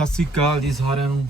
ਸਤਿ ਸ੍ਰੀ ਅਕਾਲ ਜੀ ਸਾਰਿਆਂ ਨੂੰ।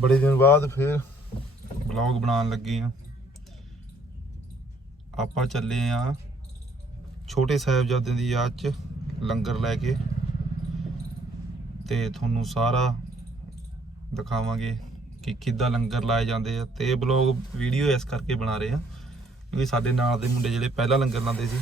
ਬੜੇ ਦਿਨ ਬਾਅਦ ਫਿਰ ਵਲੌਗ ਬਣਾਉਣ ਲੱਗੇ ਆ ਆਪਾਂ ਚੱਲੇ ਆ ਛੋਟੇ ਸਾਹਿਬਜ਼ਾਦਿਆਂ ਦੀ ਯਾਦ 'ਚ ਲੰਗਰ ਲੈ ਕੇ। ਤੇ ਤੁਹਾਨੂੰ ਸਾਰਾ ਦਿਖਾਵਾਂਗੇ ਕਿ ਕਿੱਦਾਂ ਲੰਗਰ ਲਾਏ ਜਾਂਦੇ ਆ। ਤੇ ਇਹ ਵਲੌਗ ਵੀਡੀਓ ਇਸ ਕਰਕੇ ਬਣਾ ਰਹੇ ਆ ਕਿਉਂਕਿ ਸਾਡੇ ਨਾਲ ਦੇ ਮੁੰਡੇ ਜਿਹੜੇ ਪਹਿਲਾਂ ਲੰਗਰ ਲਾਉਂਦੇ ਸੀ,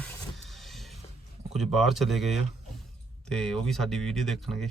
ਕੁਝ ਬਾਹਰ ਚਲੇ ਗਏ ਆ। ਤੇ ਉਹ ਵੀ ਸਾਡੀ ਵੀਡੀਓ ਦੇਖਣਗੇ।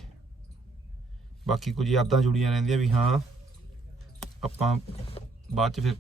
ਬਾਕੀ ਕੁਝ ਯਾਦਾਂ ਜੁੜੀਆਂ ਰਹਿੰਦੀਆਂ ਵੀ ਹਾਂ, ਆਪਾਂ ਬਾਅਦ ਚ ਫਿਰ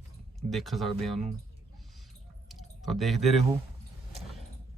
ਦੇਖ ਸਕਦੇ ਆ ਉਹਨੂੰ। ਤਾਂ ਦੇਖਦੇ ਰਹੋ।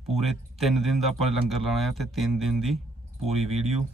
ਪੂਰੇ 3 ਦਿਨ ਦਾ ਆਪਾਂ ਲੰਗਰ ਲਾਣਾ ਹੈ ਤੇ 3 ਦਿਨ ਦੀ ਪੂਰੀ ਵੀਡੀਓ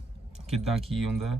ਕਿੱਦਾਂ ਕੀ ਹੁੰਦਾ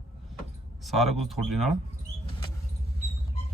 ਸਾਰਾ ਕੁਝ ਤੁਹਾਡੇ ਨਾਲ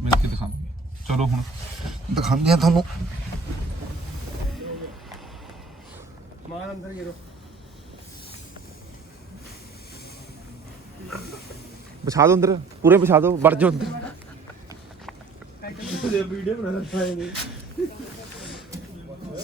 ਮਿਲ ਕੇ ਦਿਖਾਵਾਂਗੇ। ਚਲੋ ਹੁਣ ਦਿਖਾਉਂਦੇ ਆ ਤੁਹਾਨੂੰ। ਮਾਰ ਅੰਦਰ ਗਿਰੋ ਵਿਛਾ ਦਿਓ ਅੰਦਰ, ਪੂਰੇ ਵਿਛਾ ਦਿਓ ਵੜ ਜਾਓ ਅੰਦਰ। ਵੀਡੀਓ ਬਣਾ ਦਿੱਤਾ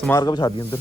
ਸਮਾਰਕ ਵਿਛਾ ਦੀ ਅੰਦਰ।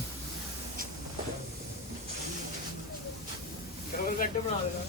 ਕਵਰ ਕੱਟ ਬਣਾ ਦੇਣਾ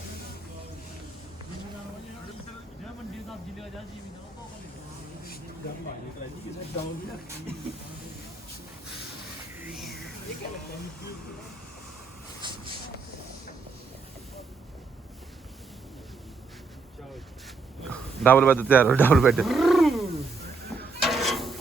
ਡਬਲ ਬੈੱਡ ਤਿਆਰ ਹੋ ਡਬਲ ਬੈੱਡ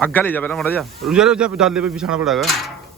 ਅੱਗਾ ਲੈ ਜਾ ਪਹਿਲਾਂ ਮੜਾ ਜਾ ਰੁਜਾ ਰੁਜਾ ਡਾਲੇ ਪੇ ਵਿਛਾਣਾ ਪੜਾਗਾ।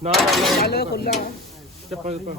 ਨਾ ਨਾ ਨਾ। ਖੁੱਲਾ ਚੱਪਲ ਚੱਪਲ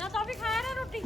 ਨਾ ਤਾਂ ਵੀ ਖਾਇਆ ਨਾ ਰੋਟੀ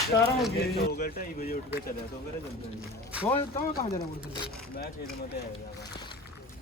ਸਾਰਾ ਹੋ ਗਿਆ ਹੋ ਗਿਆ 2:30 ਵਜੇ ਉੱਠ ਕੇ ਚੱਲਿਆ ਤੋਂ ਘਰੇ ਹੋਰ ਤਾਂ ਕਹਾਂ ਜਾਣਾ ਮੁੜ ਕੇ ਮੈਂ ਖੇਤ ਮੇ ਤੇ ਆਇਆ ਵਾ।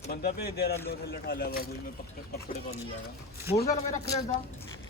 ਬੰਦਾ ਭੇਜ ਦੇ ਰੰਦੋ ਥੱਲੇ ਠਾ ਲਿਆ ਵਾ ਕੋਈ ਮੈਂ ਪੱਕੇ ਕੱਪੜੇ ਪਾਉਣ ਜਾਗਾ ਮੋਟਰਸਾਈਕਲ ਮੈਂ ਰੱਖ ਲੈਂਦਾ।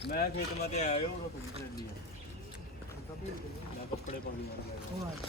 ਮੈਂ ਖੇਤ ਮੇ ਤੇ ਆਇਆ ਉਹ ਤੋਂ ਚੱਲੀ ਮੈਂ ਕੱਪੜੇ ਪਾਉਣ ਜਾਗਾ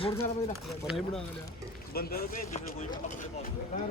ਮੋਟਰਸਾਈਕਲ ਮੈਂ ਰੱਖ ਲੈਂਦਾ। ਬੜਾ ਬਣਾ ਲਿਆ। ਬੰਦਾ ਤਾਂ ਭੇਜ ਦੇ ਫਿਰ ਕੋਈ ਮੈਂ ਕੱਪੜੇ ਪਾ ਦੂੰਗਾ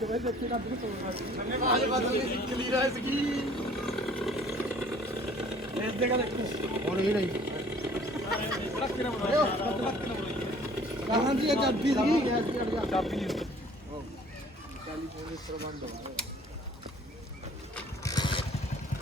ਤੇ ਬਈ ਦੇਖੀ ਕੱਢ ਕੇ ਤੋੜ ਆਜ ਬਾਤ ਨਹੀਂ ਕਲੀਅਰ ਕੀ ਇਸ ਜਗ੍ਹਾ ਦੇਖੋ ਨਾ ਦੀ ਚਾਬੀ ਸੀ ਗੈਸ ਦੀ ਚਾਬੀ ਨਹੀਂ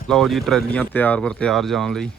ਲਓ ਜੀ ਟਰੈਲੀਆਂ ਤਿਆਰ ਪਰ ਤਿਆਰ ਜਾਣ ਲਈ।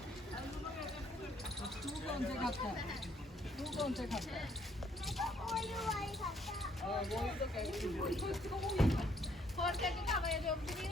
ਹੋਰ ਕਿੱਥੇ ਖਾਵੇ ਦੇ ਉੱਪਰੀ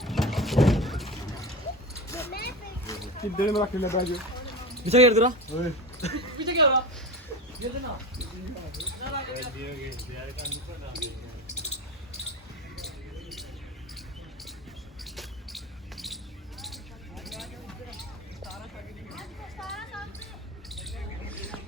ਕਿੱਦੇ ਨੂੰ ਰੱਖ ਲੈ ਬੈਗ? ਵਿਚਾ ਯਾਰ ਤੇਰਾ।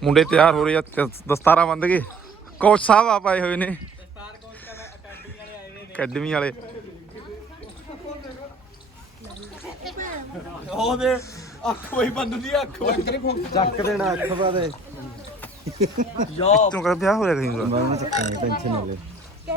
ਮੁੰਡੇ ਤਿਆਰ ਹੋ ਰਹੇ ਆ ਤੇ ਦਸਤਾਰਾਂ ਬੰਦ ਗਏ ਕੋਚ ਸਾਹਿਬ ਆ ਪਾਏ ਹੋਏ ਨੇ। ਅਕੈਡਮੀ ਵਾਲੇ। ਉਹਦੇ ਅੱਖ ਕੋਈ ਬੰਦ ਦੀ ਅੱਖ ਚੱਕ ਦੇਣਾ ਅੱਖ ਬਾਦੇ ਤੂੰ ਕਰ ਵਿਆਹ ਹੋ ਰਿਹਾ ਕਹੀਂ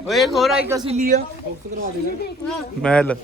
ਓਏ ਕੋਰਾ ਹੀ ਕਸੀ ਲਿਆ ਮਹਿਲ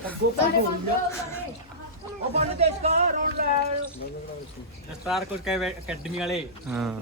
ਉਹ ਬੰਦ ਤੇ ਸਕਾਰ ਹੁਣ ਲੈ ਸਟਾਰ ਕੋਟ ਕਾ ਅਕੈਡਮੀ ਵਾਲੇ। ਹਾਂ।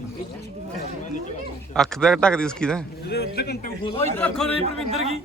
ਅੱਖ ਤੇ ਢੱਕਦੀ ਉਸਕੀ ਤਾਂ। ਓਏ ਇੱਧਰ ਰੱਖੋ ਨਹੀਂ ਪ੍ਰਵਿੰਦਰ ਕੀ।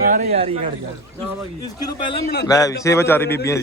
ਯਾਰੇ ਯਾਰੀ ਖੜ ਜਾ। ਇਸਕੀ ਤੋਂ ਪਹਿਲਾਂ ਬਣਾ ਲੈ ਵੀ ਬੀਬੀਆਂ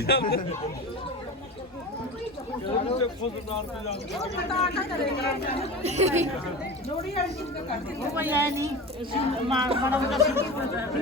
ਦੀ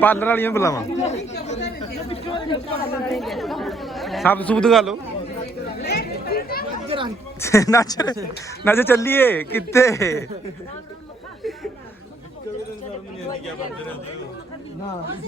ਪਾਰਲਰ ਵਾਲੀਆਂ ਬੁਲਾਵਾਂ। ਸਭ ਸੂਦ ਗਾ ਲੋ ਨੱਚ ਨੱਚ ਚੱਲੀਏ, ਕਿੱਥੇ?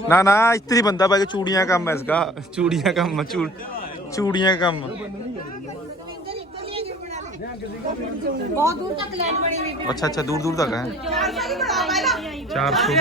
ਨਾ ਨਾ, ਇਸਤਰੀ ਬੰਦਾ ਪਾ ਕੇ ਚੂੜੀਆਂ ਕੰਮ ਹੈ ਇਸਕਾ। ਚੂੜੀਆਂ ਕੰਮ ਚੂੜ ਚੂੜੀਆਂ ਕੰਮ ਬਹੁਤ ਦੂਰ ਤੱਕ ਲਾਈਨ ਬਣੀ ਹੋਈ ਅੱਛਾ ਅੱਛਾ ਦੂਰ ਦੂਰ ਤੱਕ ਹੈ 400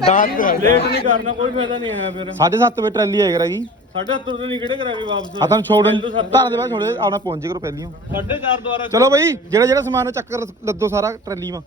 ਦਾਤ ਲੇਟ ਨਹੀਂ ਕਰਨਾ ਕੋਈ ਫਾਇਦਾ ਨਹੀਂ ਹੈ ਫਿਰ 7:30 ਵਜੇ ਟਰਾਲੀ ਆਏਗਾ ਜੀ ਸਾਢੇ ਹੱਤਰ ਤੋਂ ਨਹੀਂ ਕਿਹੜੇ ਕਰਾਂਗੇ ਵਾਪਸ ਆ ਤੁਹਾਨੂੰ ਛੋੜ ਧਾਰਾਂ ਦੇ ਬਾਅਦ ਛੋੜੇ ਆਉਣਾ ਪਹੁੰਚ ਜੇ ਕਰੋ ਪਹਿਲੀਓ ਸਾਢੇ ਚਾਰ ਦੁਆਰਾ ਚਲੋ ਬਈ ਜਿਹੜਾ ਜਿਹੜਾ ਸਮਾਨ ਹੈ ਚੱਕ ਕਰ ਲੱਦੋ ਸਾਰਾ ਟਰਾਲੀ ਮਾ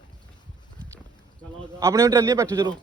ਆਪਣੇ ਟਰਾਲੀਆਂ ਬੈਠੋ ਚਲੋ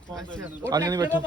ਆਣੇ ਨਹੀਂ ਬੈਠੋ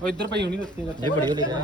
ਉਹ ਇੱਧਰ ਪਈ ਹੋਣੀ ਰਸਤੇ ਦਾ ਇਹ ਬੜੀ ਲੈ ਗਿਆ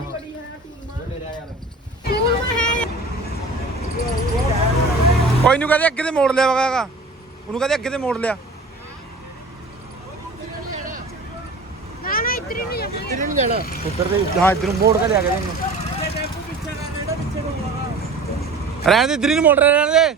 ਕੋਈ ਨੂੰ ਕਹਦੇ ਅੱਗੇ ਤੇ ਮੋੜ ਲਿਆ ਵਗਾਗਾ ਉਹਨੂੰ ਕਹਦੇ ਅੱਗੇ ਤੇ ਮੋੜ ਲਿਆ। ਨਾ ਨਾ ਇੱਧਰ ਹੀ ਨਹੀਂ ਜਾਣਾ। ਇੱਧਰ ਨਹੀਂ ਜਾਣਾ। ਉੱਧਰ ਦੇ ਹਾਂ ਇੱਧਰ ਨੂੰ ਮੋੜ ਕੇ ਲਿਆ ਕੇ ਤੈਨੂੰ ਰਹਿਣ ਦੇ ਇੱਧਰ ਹੀ ਨੂੰ ਮੋੜ ਰਿਹਾ ਰਹਿਣ ਦੇ।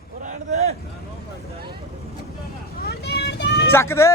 ਚੱਕ ਦੇ।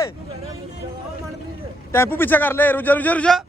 ਟੈਂਪੂ ਪਿੱਛੇ ਕਰ ਲੈ ਰੁਜਾ ਰੁਜਾ ਰੁਜਾ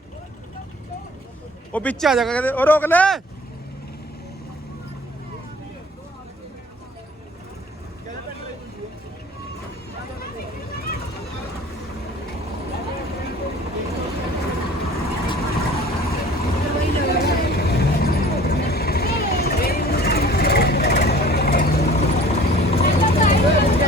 ਉਹ ਪਿੱਛੇ ਆ ਜਾ ਕਹਿੰਦੇ ਉਹ ਰੋਕ ਲੈ।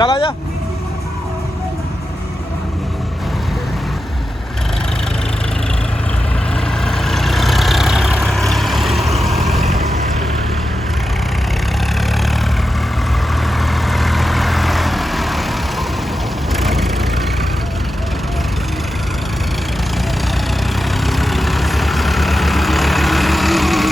ਚੱਲ ਆ ਜਾ।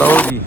ਲਓ ਜੀ,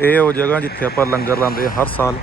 ਇਹ ਉਹ ਜਗ੍ਹਾ ਜਿੱਥੇ ਆਪਾਂ ਲੰਗਰ ਲਾਉਂਦੇ ਹਰ ਸਾਲ।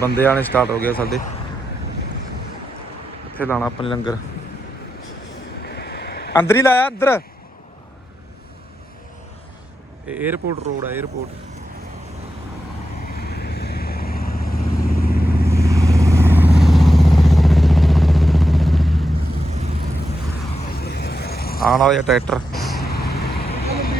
ਬੰਦੇ ਆਣੇ ਸਟਾਰਟ ਹੋ ਗਏ ਸਾਡੇ। ਇੱਥੇ ਲਾਣਾ ਆਪਾਂ ਲੰਗਰ। ਅੰਦਰ ਹੀ ਲਾਇਆ, ਅੰਦਰ। ਇਹ 에어ਪੋਰਟ ਰੋਡ ਆ 에어ਪੋਰਟ ਆਣ ਵਾਲਾ ਟਰੈਕਟਰ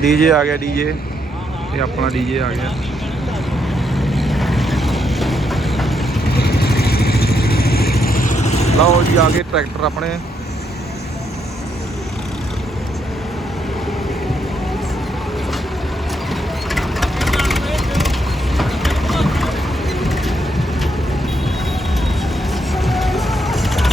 ਡੀਜੇ ਆ ਗਿਆ ਡੀਜੇ ਇਹ ਆਪਣਾ ਡੀਜੇ ਆ ਗਿਆ। ਲਓ ਜੀ ਆ ਗਏ ਟਰੈਕਟਰ ਆਪਣੇ।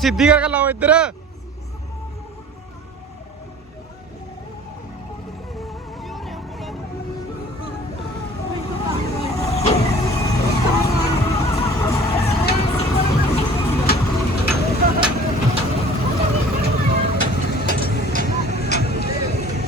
ਸਿੱਧੀ ਕਰਕੇ ਲਾਓ ਇੱਧਰ।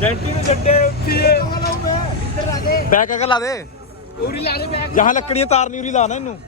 ਜੈਂਟੀ ਨੂੰ ਗੱਡੇ ਉੱਤੀ ਏ। ਬੈਕ ਕਰਕੇ ਲਾ ਦੇ। ਉਰੀ ਲਾ ਦੇ ਬੈਗ ਜਹਾਂ ਲੱਕੜੀਆਂ ਤਾਰਨੀ ਉਰੀ ਲਾ ਨਾ ਇਹਨੂੰ।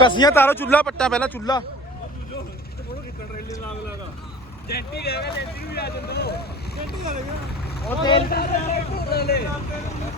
ਕਸੀਆਂ ਤਾਰੋ ਚੁੱਲਾ ਪੱਟਾ ਪਹਿਲਾਂ ਚੁੱਲਾ ਜੈਂਟੀ ਰਹਿ ਗਿਆ ਜੈਂਟੀ ਵੀ ਆ ਜਾਂਦਾ ਉਹ ਤੇਲ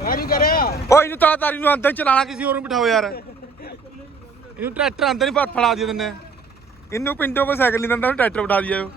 ਕਾਰੀ ਕਰਿਆ ਓ ਇਹਨੂੰ ਤਾਂ ਤਾਰੀ ਨੂੰ ਅੰਦਰ ਚਲਾਣਾ ਕਿਸੇ ਹੋਰ ਨੂੰ ਬਿਠਾਓ ਯਾਰ। ਇਹਨੂੰ ਟਰੈਕਟਰ ਅੰਦਰ ਹੀ ਫੜਾ ਦਿਓ ਦਿੰਨੇ ਇਹਨੂੰ ਪਿੰਡੋਂ ਕੋਈ ਸਾਈਕਲ ਨਹੀਂ ਦਿੰਦਾ ਟਰੈਕਟਰ ਬਿਠਾ ਦਿਆ ਉਹ।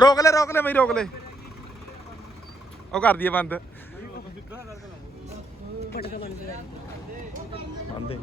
ਰੋਕ ਲੈ ਰੋਕ ਲੈ ਮੈਂ ਰੋਕ ਲੈ। ਉਹ ਕਰ ਦਈਏ ਬੰਦ ਬੰਦ। ਹੈ।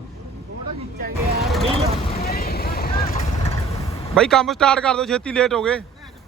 ਬਾਈ, ਕੰਮ ਸਟਾਰਟ ਕਰ ਦਿਓ, ਛੇਤੀ ਲੇਟ ਹੋ ਗਏ।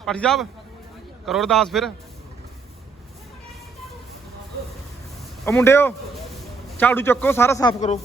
ਪਾਠੀ ਸਾਹਿਬ, ਕਰੋ ਅਰਦਾਸ ਫਿਰ। ਉਹ ਮੁੰਡਿਓ, ਝਾੜੂ ਚੱਕੋ, ਸਾਰਾ ਸਾਫ਼ ਕਰੋ।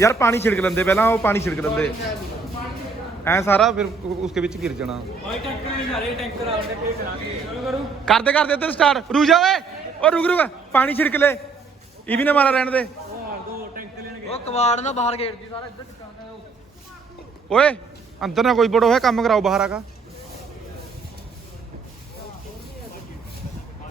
ਯਾਰ, ਪਾਣੀ ਛਿੜਕ ਲੈਂਦੇ, ਪਹਿਲਾਂ ਉਹ ਪਾਣੀ ਛਿੜਕ ਲੈਂਦੇ। ਐ ਸਾਰਾ, ਫਿਰ ਉ- ਉਸਕੇ ਵਿੱਚ ਗਿਰ ਜਾਣਾ। ਕਰਦੇ ਕਰਦੇ ਇੱਧਰ ਸਟਾਰਟ ਰੁਕ ਜਾ ਓਏ। ਉਹ ਰੁਕ ਰੁਕ। ਪਾਣੀ ਛਿੜਕ ਲੈ। ਇਹ ਵੀ ਨਾ ਮਾਰਾ ਰਹਿਣ ਦੇ। ਉਹ ਕਵਾੜ ਨਾ ਬਾਹਰ ਗੇਟ ਦੀ ਸਾਰਾ ਇੱਧਰ ਟਿਕਾਣਾ ਓਏ ਅੰਦਰ ਨਾ ਕੋਈ ਬੜੋ ਹੋਇਆ ਕੰਮ ਕਰਾਓ ਬਾਹਰ ਆਗਾ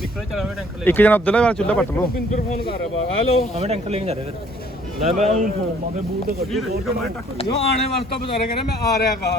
ਨਿਕਲ ਚਲਾਵੇਂ ਟੈਂਕਰ ਲੈ ਇੱਕ ਜਣਾ ਉੱਧਰਲੇ ਵਾਲਾ ਚੁੱਲ੍ਹਾ ਪੱਟ ਲਓ। ਪਿੰਦਰ ਫੋਨ ਕਰ ਰਿਹਾ ਬਾ ਹੈਲੋ। ਹਮੇ ਟੈਂਕਰ ਲੈ ਕੇ ਜਾ ਰਹੇ ਫਿਰ। ਲੈ ਮੈਂ ਹੁਣ ਫੋਨ ਮਾਵੇ ਬੂਟ ਤੋਂ ਕੱਢੀ। ਹੋਰ ਟਮਾਟਰ ਜੋ ਆਣੇ ਵਾਸਤੇ ਬਤਾ ਰਿਹਾ ਕਹਿੰਦਾ ਮੈਂ ਆ ਰਿਹਾ ਕਾ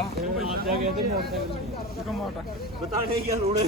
ਜਾ ਗਿਆ ਤੇ ਮੋਟਰਸਾਈਕਲ ਟਮਾਟਰ ਬਤਾਣੇ ਕੀ ਲੋੜੇ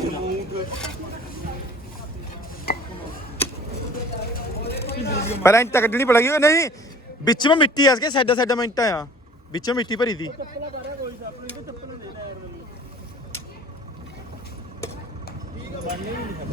ਪਹਿਲਾਂ ਇੰਟਾ ਕੱਢਣੀ ਪੜੇਗੀ ਨਹੀਂ ਨਹੀਂ ਵਿੱਚ ਮੈਂ ਮਿੱਟੀ ਆ ਕੇ ਸਾਈਡਾਂ ਸਾਈਡਾਂ ਮੈਂ ਇੰਟਾ ਆ। ਵਿੱਚੋਂ ਮਿੱਟੀ ਭਰੀ ਦੀ।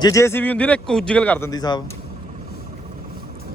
ਜੇ ਜੇਸੀਬੀ ਹੁੰਦੀ ਨਾ ਇੱਕ ਉਜਗਲ ਕਰ ਦਿੰਦੀ ਸਾਹਿਬ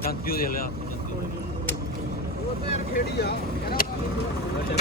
ਗੰਦਿਓ ਦੇ ਲਿਆ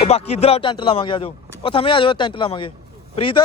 ਉਹ ਬਾਕੀ ਇਧਰ ਆ ਟੈਂਟ ਲਾਵਾਂਗੇ ਆਜੋ ਉਹ ਥਮੇ ਆਜੋ ਟੈਂਟ ਲਾਵਾਂਗੇ। ਪ੍ਰੀਤ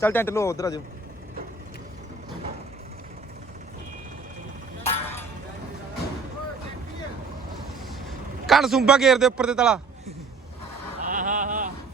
ਚੱਲ ਟੈਂਟ ਲਓ ਉਧਰ ਆਜੋ ਕਣ ਸੁੰਬਾ ਘੇਰ ਦੇ ਉੱਪਰ ਤੇ ਤਲਾ।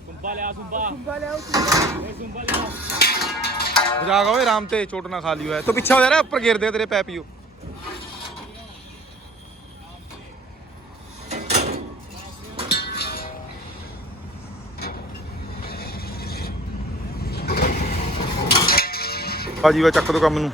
ਸੁੰਬਾ ਲਿਆ ਸੁੰਬਾ ਸੁੰਬਾ ਲਿਆ ਇਹ ਸੁੰਬਾ ਲਿਆ ਜਾਗਾ ਓਏ, ਆਰਾਮ ਤੇ ਚੋਟ ਨਾ ਖਾ ਲਿਓ ਹੈ ਤੂੰ ਪਿੱਛੇ ਹੋ ਜਾ ਰਿਹਾ, ਉੱਪਰ ਘੇਰ ਦੇ, ਤੇਰੇ ਪੈ ਪੀਓ। ਭਾਜੀ, ਵਾ ਚੱਕ ਦੋ ਕੰਮ ਨੂੰ।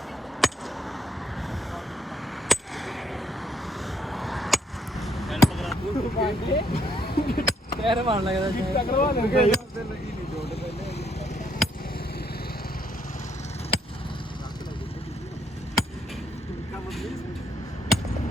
ਲੱਗਦਾ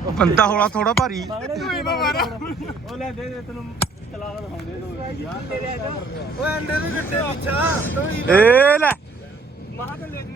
ਉਹ ਬੰਦਾ ਹੋਲਾ ਥੋੜਾ ਭਾਰੀ। ਉਹ ਲੈ ਦੇ ਦੇ ਤੈਨੂੰ ਚਲਾ ਕੇ ਦਿਖਾਉਂਦੇ ਦੋ ਓਏ ਅੰਡੇ ਨੂੰ ਕਿੱਥੇ ਪਿੱਛਾ ਤੂੰ ਹੀ ਏ ਲੈ।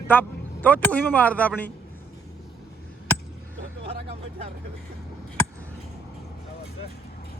ਤਾਂ ਤੋ ਤੂੰ ਹੀ ਮਾਰਦਾ ਆਪਣੀ।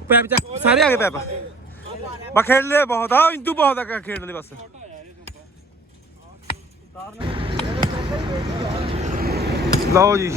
ਪੈਪ ਚੱਕ ਸਾਰੇ ਆ ਗਏ ਪੈਪ। ਬਾ ਖੇਡ ਬਹੁਤ। ਆ ਇੰਦੂ ਬਹੁਤ ਆ ਖੇਡ ਬਸ। ਲਓ ਜੀ।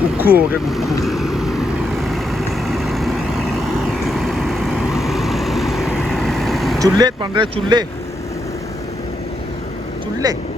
ਕੁੱਖੂ ਹੋ ਗਿਆ ਕੁੱਖੂ। ਚੁੱਲ੍ਹੇ ਬਣ ਰਹੇ ਚੁੱਲ੍ਹੇ। ਚੁੱਲ੍ਹੇ।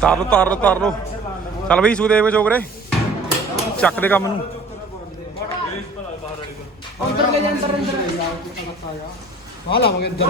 ਤਾਰ ਲੋ ਤਾਰ ਲੋ ਚੱਲ ਬਈ, ਸੁਖਦੇਵ ਚੋਗਰੇ ਚੱਕ ਦੇ ਕੰਮ ਨੂੰ। ਅੰਦਰ ਲੈ ਜਾ ਅੰਦਰ ਅੰਦਰ ਆ ਲਾਵਾਂਗੇ ਅੰਦਰ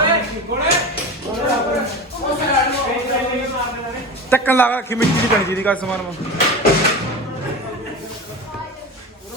ਟੱਕਣ ਲਾ ਰੱਖੀ ਮਿੱਟੀ ਦੀ ਕਣੀ ਦੀ ਗੱਲ ਸਮਾਨ ਮਾ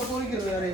ਪੂਰੀ ਕਰ ਯਾਰ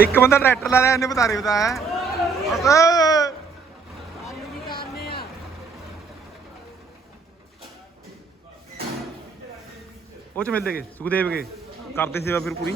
ਇੱਕ ਬੰਦਾ ਟਰੈਕਟਰ ਲਾ ਰਿਹਾ ਇਹਨੇ ਬਤਾ ਬਤਾ ਹੈ। ਉਹ ਚ ਮਿਲਦੇ ਗਏ ਸੁਖਦੇਵ ਗਏ ਕਰਦੇ ਸੇਵਾ ਫਿਰ ਪੂਰੀ।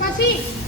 ਕਸੀ।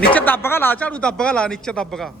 ਨੀਚੇ ਦੱਬਗਾ ਲਾ ਝਾੜੂ ਦੱਬਗਾ ਲਾ ਨੀਚੇ ਦੱਬਗਾ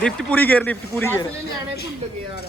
ਲਿਫਟ ਪੂਰੀ ਗੇਰ ਲਿਫਟ ਪੂਰੀ ਗੇਰ। ਨਿਆਣੇ ਭੁੱਲ ਗਏ ਯਾਰ।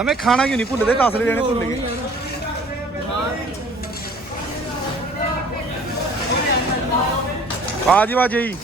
ਹਮੇ ਖਾਣਾ ਕਿਉਂ ਨਹੀਂ ਭੁੱਲਦੇ? ਕਾਸਲੇ ਲੈਣੇ ਭੁੱਲ ਗਏ। ਬਾਜੀ ਬਾਜੀ ਓਏ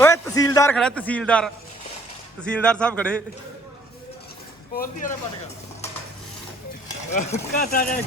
ਓਏ, ਤਹਿਸੀਲਦਾਰ ਖੜਾ, ਤਹਿਸੀਲਦਾਰ। ਤਹਿਸੀਲਦਾਰ ਸਾਹਿਬ ਖੜੇ।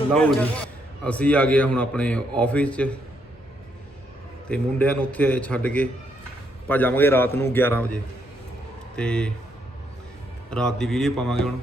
ਲਓ ਜੀ, ਅਸੀਂ ਆ ਗਏ ਹੁਣ ਆਪਣੇ ਆਫਿਸ 'ਚ ਤੇ ਮੁੰਡਿਆਂ ਨੂੰ ਉੱਥੇ ਛੱਡ ਕੇ ਆਪਾਂ ਜਾਵਾਂਗੇ ਰਾਤ ਨੂੰ 11 ਵਜੇ। ਤੇ ਰਾਤ ਦੀ ਵੀਡੀਓ ਪਾਵਾਂਗੇ ਹੁਣ।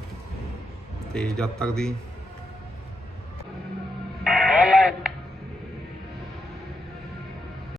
ਤੇ ਜਦ ਤੱਕ ਦੀ